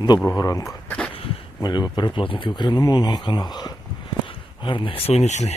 Доброго ранку. Ми любі переплатники україномовного каналу. Гарний, сонячний,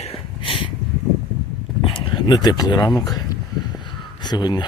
не теплий ранок. Сьогодні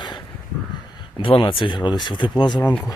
12 градусів тепла зранку.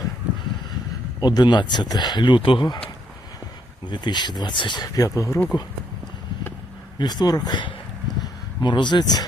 11 лютого 2025 року. Вівторок, морозець.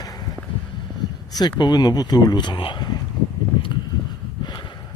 Все як повинно бути у лютому.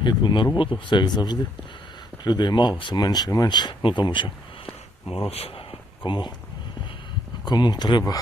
Іду на роботу, все як завжди. Людей мало, все менше і менше. Ну тому що мороз кому, кому треба,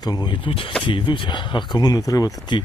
тому йдуть, ті йдуть, а кому не треба, то ті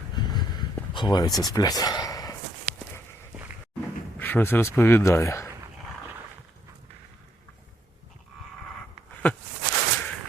ховаються, сплять. Щось розповідає.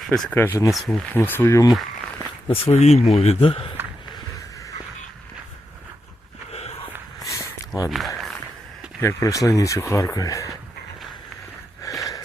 Щось каже на, св- на своєму на своїй мові, да? Ладно. Як пройшла ніч у Харкові.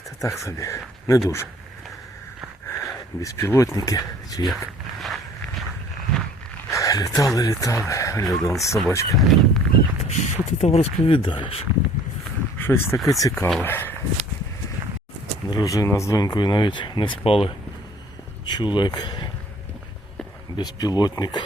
Та так собі. Не дуже. Безпілотники чи як. Літали, літали, Люда з собачками. Що ти там розповідаєш? Щось таке цікаве. Дружина з донькою навіть не спали. Чули, як безпілотник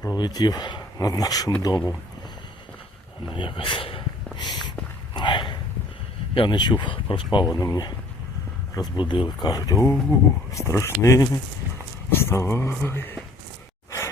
пролетів над нашим домом. Ну якось. Я не чув, проспав, вони мені розбудили, кажуть, у страшний, вставай.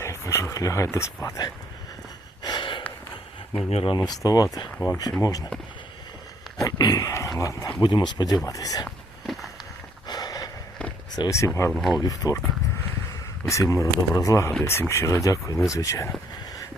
Я кажу, лягайте спати. Мені рано вставати, вам ще можна. Ладно, будемо сподіватися. Все, усім гарного вівторка. Усім миру добро злагоди, всім щиро дякую, незвичайно.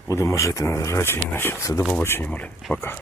Будемо жити, незважаючи ні на що. Все, до побачення, моля. Пока.